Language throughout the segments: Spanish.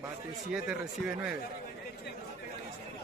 Bate 7, recibe 9.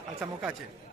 Alza Mocache.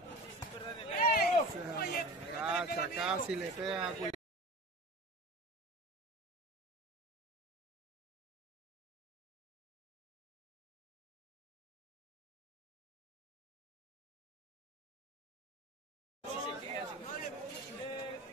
Agacha, casi le pega a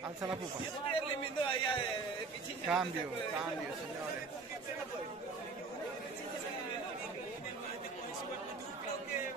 Alza la pupa. Cambio, señores.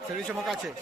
Servicio Mocache.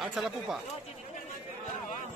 Alza la pupa.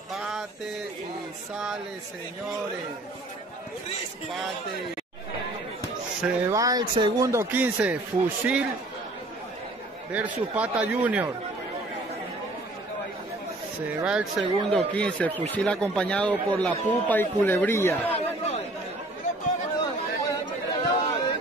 Bate y sale, señores. Bate. Se va el segundo 15. Fusil versus Pata Junior. Se va el segundo 15. Fusil acompañado por la pupa y culebrilla.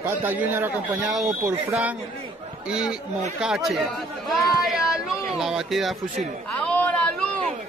Pata Junior acompañado por Fran y Mocache. ¡Vaya luz! La batida fusil. ¡Ahora luz!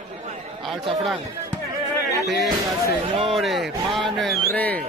Alza Fran. Pega, señores. Mano en red.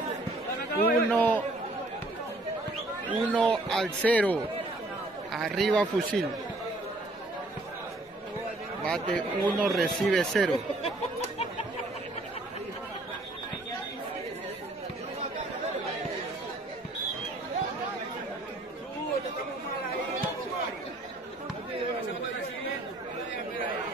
Uno. Uno al cero. Arriba fusil. Bate uno, recibe cero.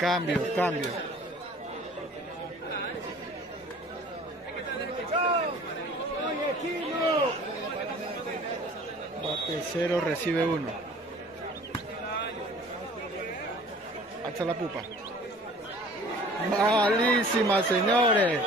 Cambio, cambio. Bate cero, recibe uno. Alza la pupa. Malísima, señores.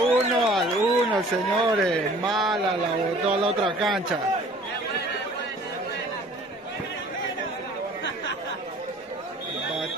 Uno al uno, señores. Mala, la botó a la otra cancha.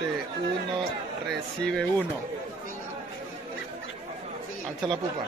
Uno, recibe uno. Alza la pupa.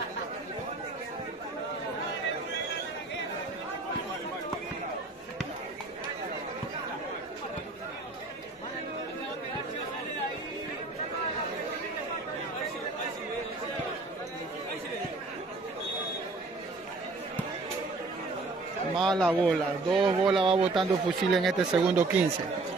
Mala bola. Dos bolas va botando fusil en este segundo 15.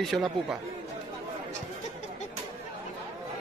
Al la pupa.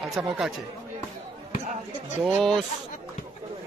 Alza Mocache. 2,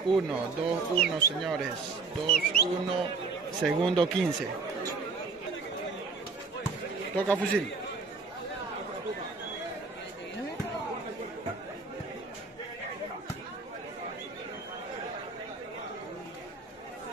1, 2, 1, señores. 2, 1, segundo 15. Toca fusil.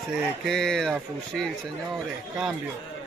Se queda fusil, señores. Cambio.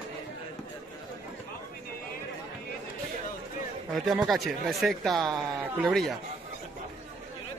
Batea Mocache, receta culebrilla.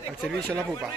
Al servicio de la pupa.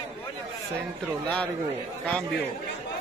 Centro largo, cambio.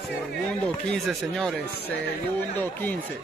Segundo 15, señores. Segundo 15.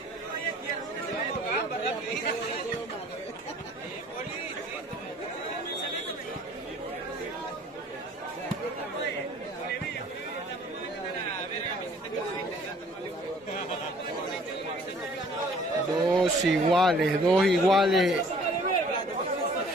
Dos iguales, dos iguales.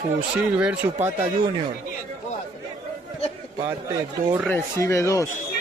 Fusil versus Pata Junior. Bate 2, recibe 2.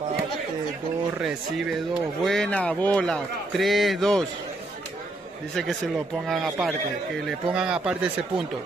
Bate 2, recibe 2. Buena bola. 3, 2. Dice que se lo pongan aparte. Que le pongan aparte ese punto.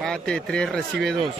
Bate 3, recibe 2.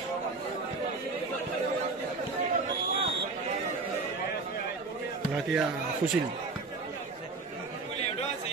La tía fusil.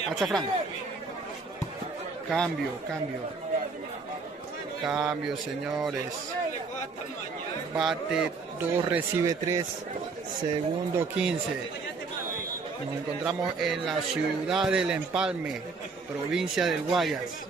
Azafrán. Cambio, cambio. Cambio, señores. Bate 2, recibe 3. Segundo 15. Nos encontramos en la ciudad del Empalme, provincia del Guayas.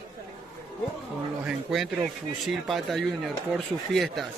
Con los encuentros Fusil Pata Junior por sus fiestas.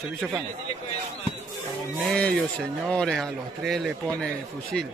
Servicio fan. Al medio, señores, a los tres le pone el fusil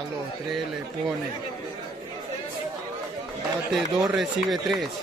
a los tres le pone. Bate dos, recibe tres.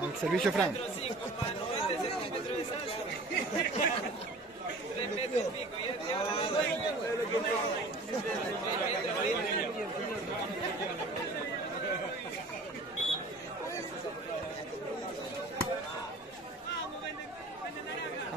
Al servicio Frank.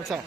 Alza.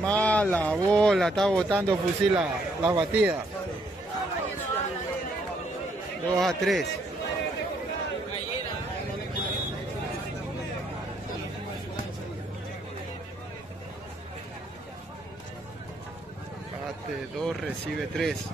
Mala bola, está botando fusila la batida. 2 a 3. Bate 2, recibe 3.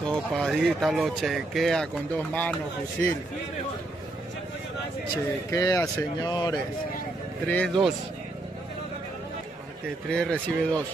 Topadita lo chequea con dos manos, fusil. Chequea, señores. 3-2. Bate 3, recibe 2.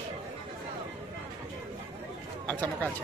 Alza Mocache.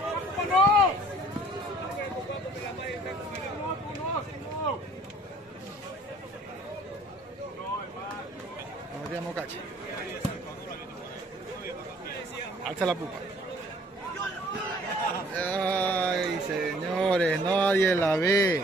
Vamos a Mocache. Alza la pupa. Ay, señores, nadie la ve.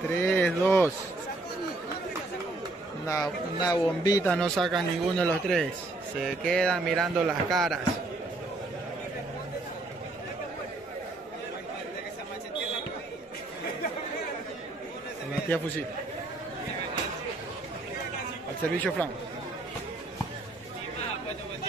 3, 2. Una, una bombita no saca ninguno de los tres. Se quedan mirando las caras. Matías Fusil. Al servicio Flan.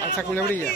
Alza Culebrilla.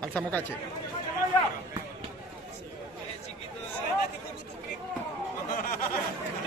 Alza Mocache.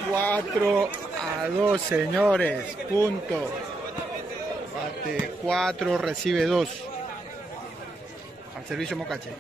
Cuatro a dos, señores. Punto. Bate cuatro, recibe dos. Al servicio Mocache.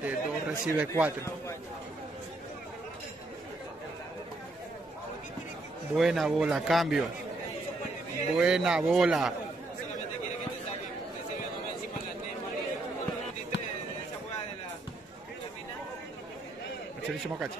2, recibe 4. Buena bola, cambio. Buena bola. El servicio Mocache.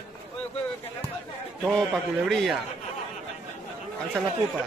Topa, culebrilla. Alza la pupa.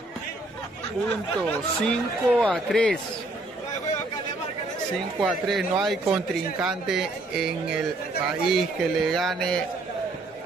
Punto 5 a 3. 5 a 3, no hay contrincante en el país que le gane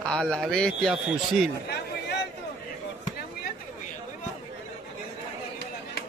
a la bestia fusil.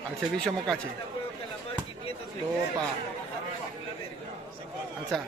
Al servicio Mocache. Topa. Alza.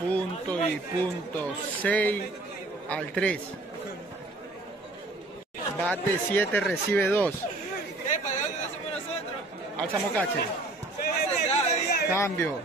Punto y punto 6 al 3. Bate 7, recibe 2. Alza Mocache. Cambio.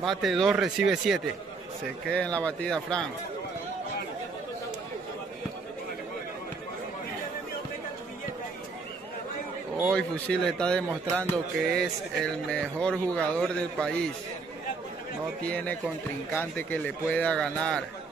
Bate 2, recibe 7. Se queda en la batida Frank. Hoy Fusil está demostrando que es el mejor jugador del país. No tiene contrincante que le pueda ganar.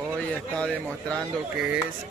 Hoy está demostrando que es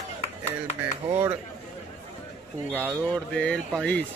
el mejor jugador del país.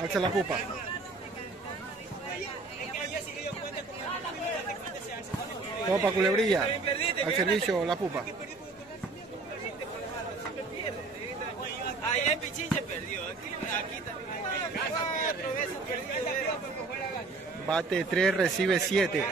Alza la pupa. Topa culebrilla. Al servicio la pupa. Ahí en Pichinche perdió, aquí, también. Bate 3, recibe 7.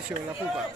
servicio la pupa.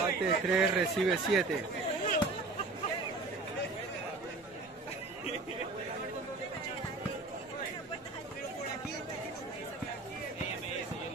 Bate 3, recibe 7.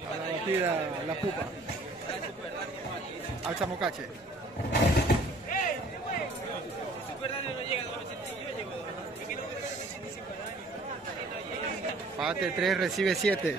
La batida la pupa. Alza mocache. Bate 3, recibe 7.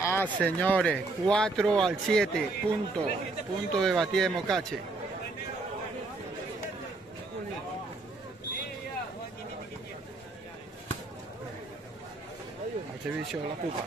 Ah, señores, 4 al 7. Punto. Punto de batida de Mocache. Al servicio de la pupa.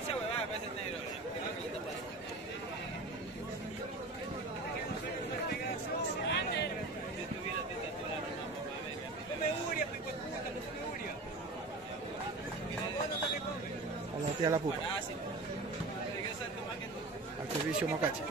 Esa huevada parece negro. A la batida de la pupa. Al servicio Mocache.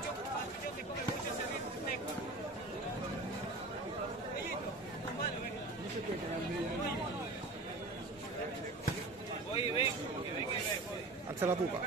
Oye, la pupa.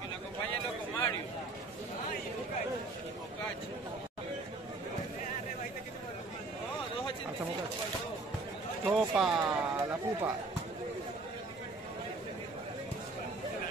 Que lo acompañe el loco Mario. Y Mocache. No, 285. Alza Mocache. Topa la pupa.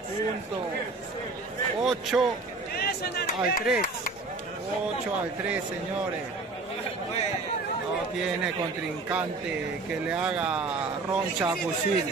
Punto. 8 al 3. 8 al 3, señores. Tiene contrincante que le haga roncha a fusil.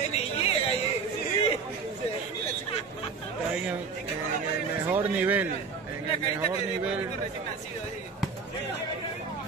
Está en el, en el mejor nivel. En el mejor nivel.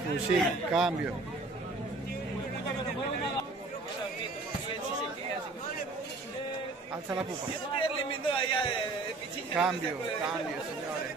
Fusil, cambio. Alza la pupa. Cambio, cambio, señores.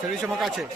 Servicio Mocache.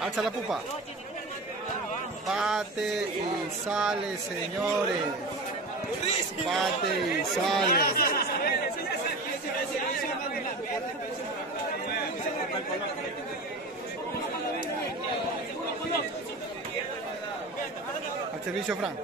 Alza la pupa. Bate y sale, señores. Bate y sale. Al servicio Fran.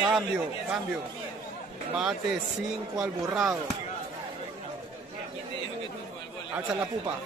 Cambio, cambio. Bate 5 al borrado. Alza la pupa.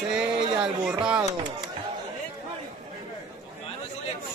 6 al borrado.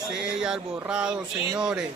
6 al borrado, señores.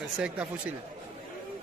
Resecta fusil.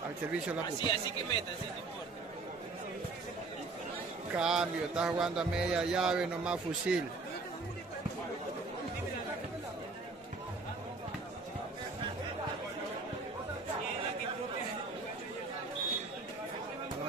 Al servicio de la pupa. Así, así que meta, así no importa. Cambio, está jugando a media llave, nomás fusil. La batida de la pupa. Coquilla me ha dado Al servicio. más. Yo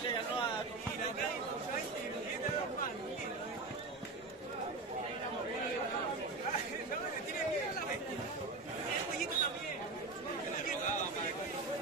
le ganó a Coquilla.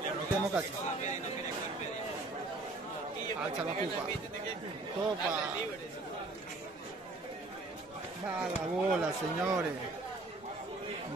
La batida de Mocache. Alza la pupa. Topa. Mala bola, señores.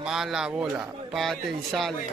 Mala bola. Pate y sale.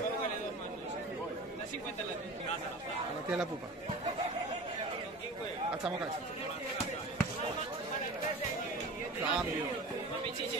La 50 la La batida de la pupa. Alza Mocache. Cambio. Pichincha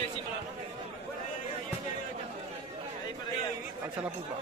decimos la nombre. Ahí para allá. Alza la pupa.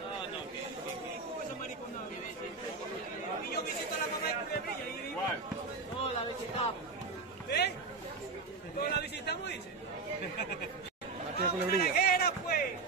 No, no, que. Y yo visito a la mamá de Culebrilla y ¿Cuál? No, la visitamos. ¿Eh? ¿Cómo la visitamos, dice? La batida de culebrilla. Era, pues.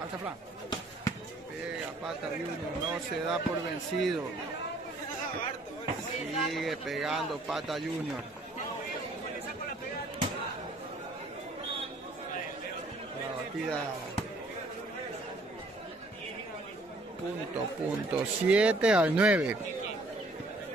Alza flan. Pega pata Junior, no se da por vencido. Sigue pegando pata Junior. La batida. Punto, punto. 7 al 9.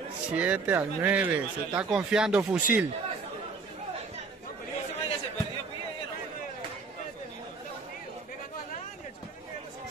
7 al 9. Se está confiando fusil.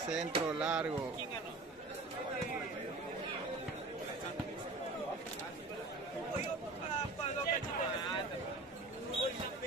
Ese man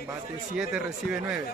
Bate 7, recibe 9.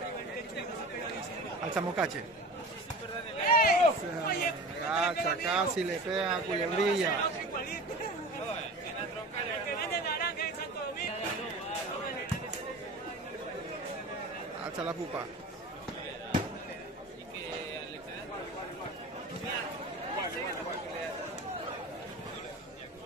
Alta Mocache. Se agacha, casi le pega a Culebrilla. Alza la pupa.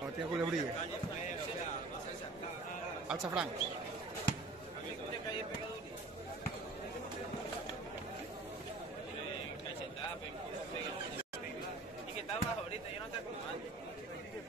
No, Culebrilla. Alza Frank.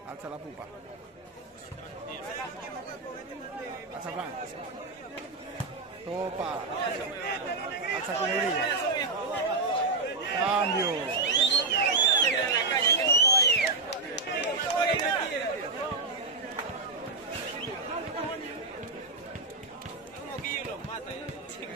Alza la pupa. Alza Frank. Topa. Alza culebrilla. Cambio.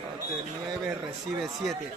Parte 9 recibe 7.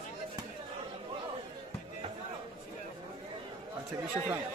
Al servicio Frank.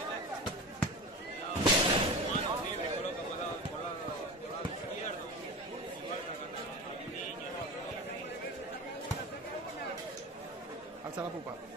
Alza la pupa. Alza Frank.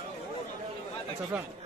Está gordo, está gordo. No era así, no.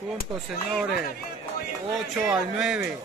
'Puntos, señores. 8 al 9.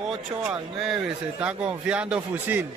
8 al 9. Se está confiando fusil.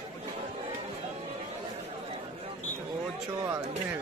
8 al 9.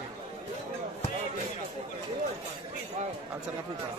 Alza la pupa.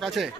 La.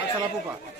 Alza la pupa.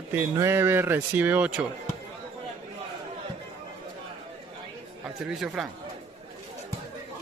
Bate 9, recibe 8. Al servicio Frank.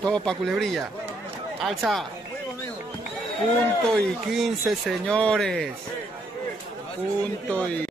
Topa culebrilla. Alza. Punto y 15, señores. Punto y